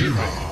Shiro.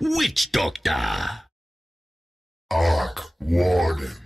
Witch Doctor! Arc Warden.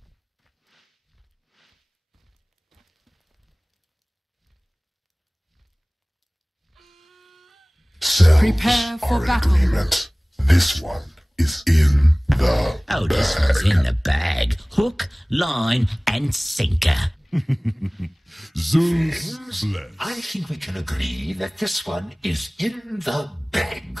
Cells Prepare for are battle. agreement. This one is in the Oh, bag. this one's in the bag. Hook, line, and sinker. Zeus bless. I think we can agree that this one is in the bag.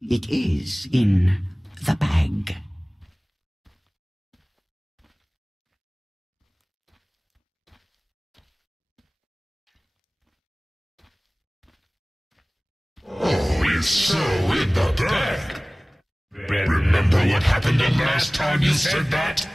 It is in the bag. Oh, it's so in the bag. Remember what happened the last time you said that?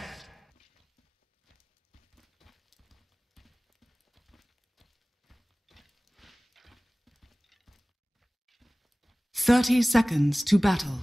Thirty seconds to battle.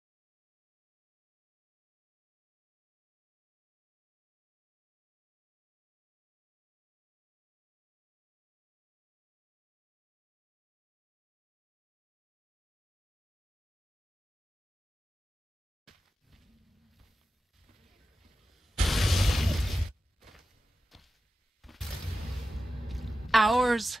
Ours.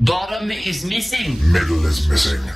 Bottom is missing. Middle is missing.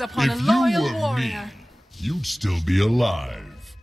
Upon a If you loyal me, warrior. you'd still be alive.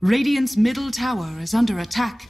Radiant's middle tower is under attack.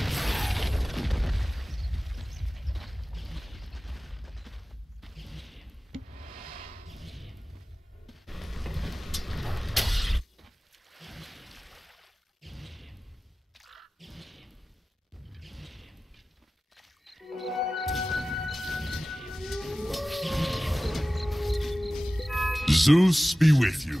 Zeus be with you.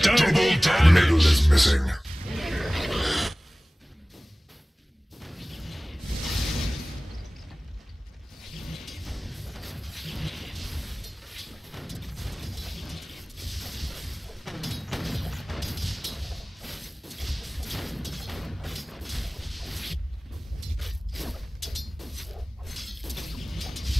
Double Middle damage. is missing.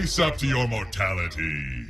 Face up to your mortality.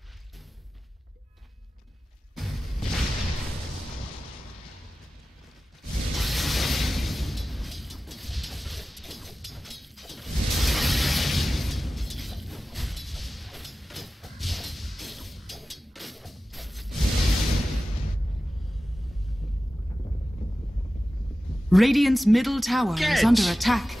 Radiant's middle tower is under attack.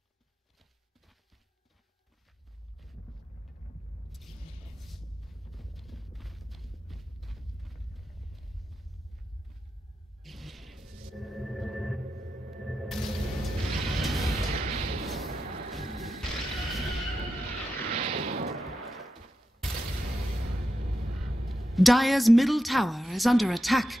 Dire's middle tower is under attack.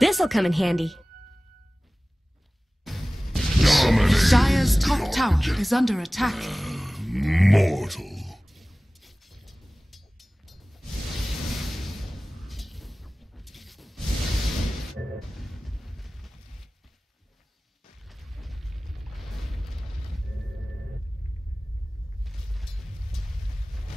This'll come in handy. Dominate. Dire's top tower is under attack. Mortal.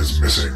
Is missing.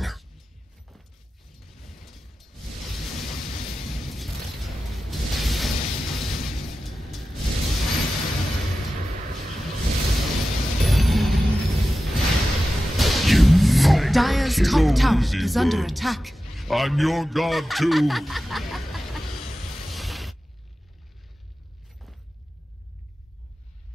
Go top tower is under attack. I'm your god too.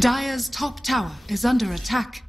Dire's top tower is under attack.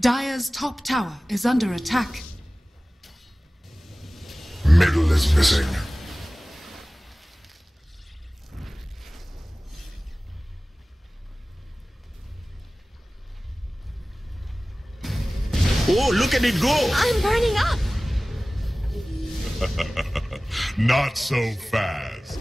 Dire's top tower is under attack. Middle is missing. Oh, look at it go! I'm burning up! Not so fast.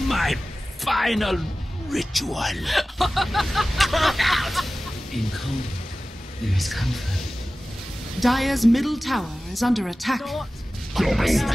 My final ritual. In cold, there is comfort. Dire's middle tower is under attack. Double kill.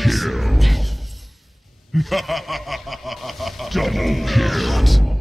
Double kill.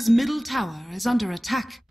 Dire's middle tower is under attack.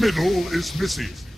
Middle is missing.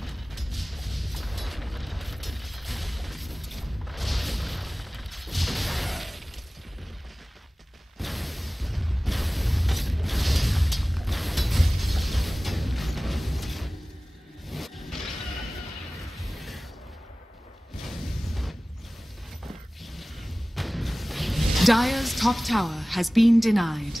Dire's top tower has been denied.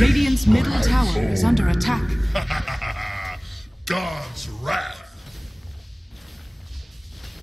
Radiant's middle tower is under attack. God's wrath.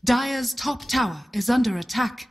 Dire's top tower is under attack.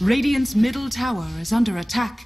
Radiant's middle tower is under attack.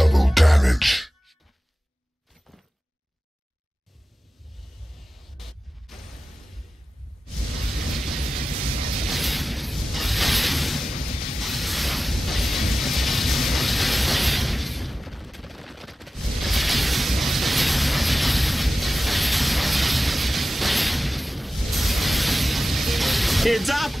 Heads up!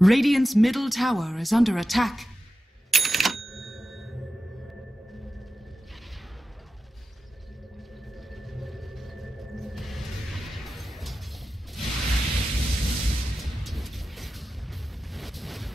Radiant's middle tower is under attack.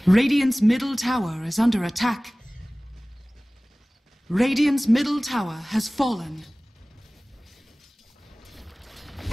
Radiant's middle tower is under attack. Radiant's middle tower has fallen.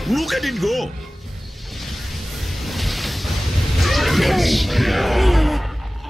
Look at it go!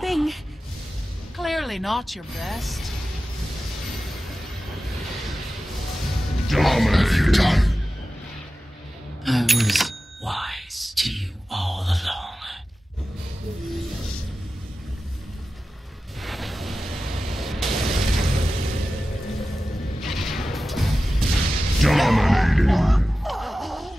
Thing. Clearly not your best. Dominating. I was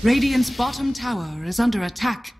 Radiant's bottom tower is under attack.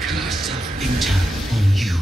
Curse of winter on you.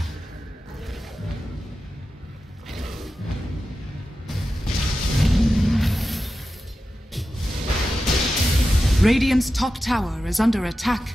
Radiant's top tower is under attack.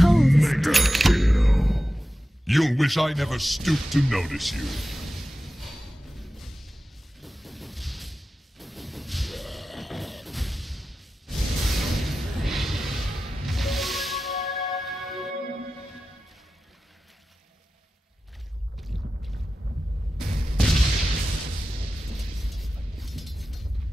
Cold. Mega kill. You'll wish I never stooped to notice you.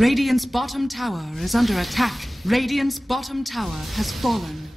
Radiant's bottom tower is under attack. Radiant's bottom tower has fallen.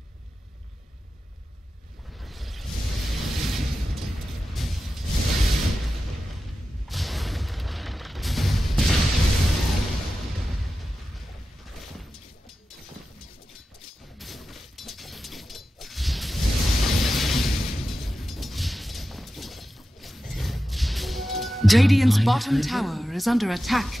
Bottom if I do? tower is under attack.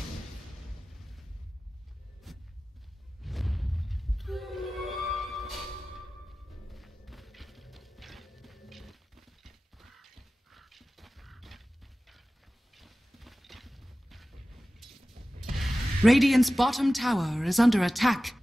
Radiant's bottom tower is under attack.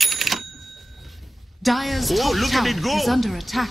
Dire's Oh, top look at tower it go. is under attack.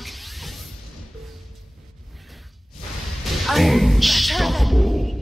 This.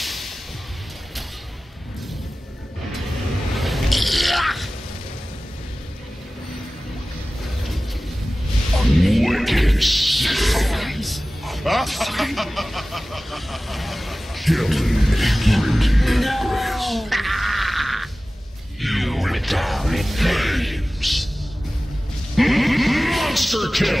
Monster kill.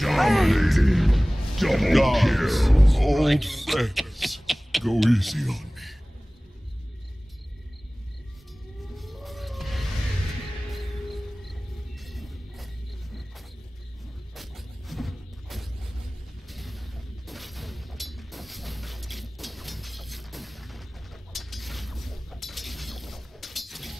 Dominating. Double Guys, kill. old go easy on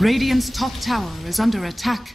Radiant's top tower is under attack.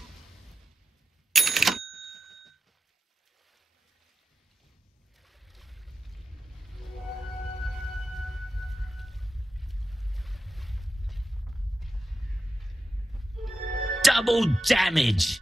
Double damage.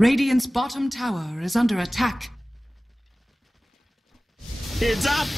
Radiant's bottom tower is under attack. Heads up.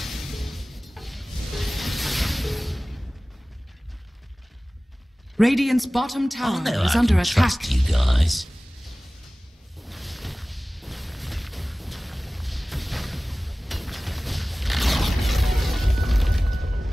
Radiant's bottom I tower know is I under can attack. trust you guys.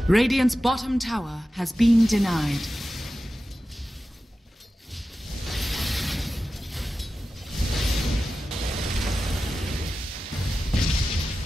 Radiant's bottom tower has been denied.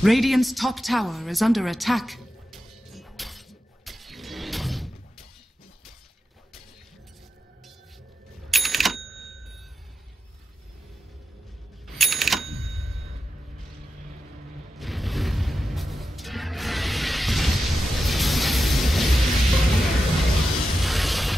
Radiant's top tower is under attack.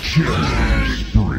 Killing spree.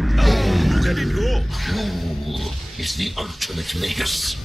Look at it go. You is the ultimate magus.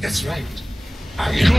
That's right. I am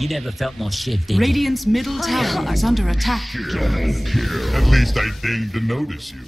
You never felt more shit, did you? Radiant's middle tower is under attack. At least I deigned to notice you.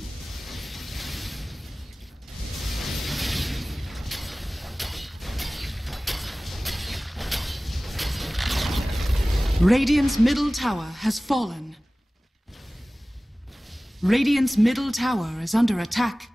Radiant's middle tower has fallen. Radiant's middle tower is under attack.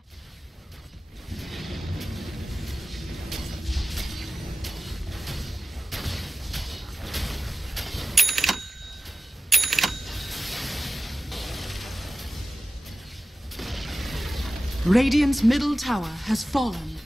Radiant's middle tower has fallen.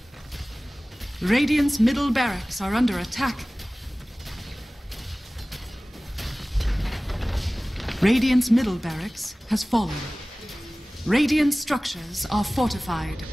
Radiant's middle barracks are under attack. Radiant's middle barracks has fallen. Radiant structures are fortified.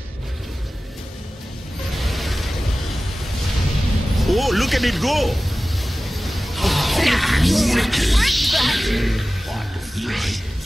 Oh, look at it go!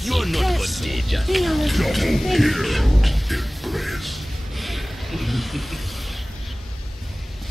You're not contagious. Double kill. Impress.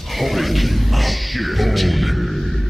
Holy shit.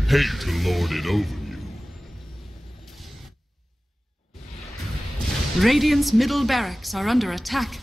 Hate to lord it over you. Radiant's middle barracks are under attack.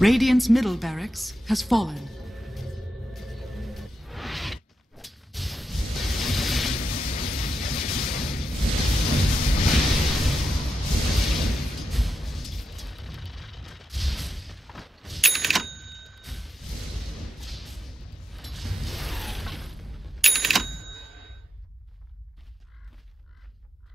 Radiant's middle barracks has fallen.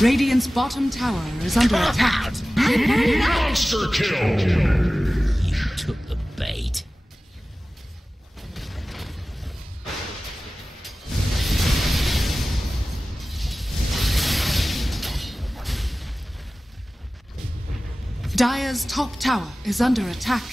Radiant's bottom tower is under attack. Monster kill. You took the bait. Dire's top tower is under attack.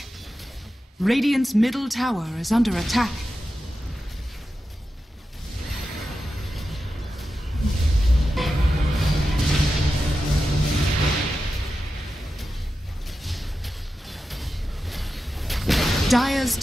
Radiant's middle tower is under attack.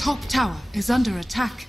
Top tower is under attack.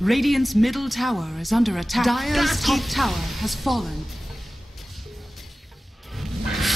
Radiant's middle tower is under attack. Dire's top tower has fallen.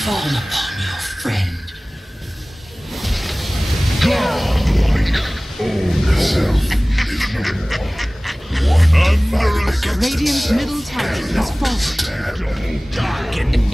Fall upon your friend. Godlike Odessa is Under attack. Radiant's middle tower has fallen. Darken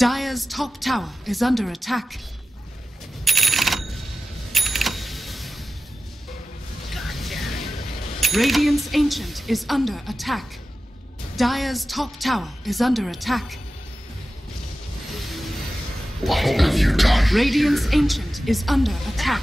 Dire's top tower is under attack. Radiant's Ancient is under attack. Dire's top tower is under attack. What have you done? Radiant's Ancient is under attack.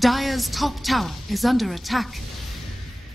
Dire's top tower is under attack.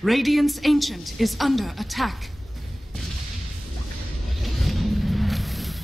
Radiant's Ancient is under attack.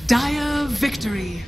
Dire victory.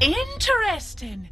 Interesting.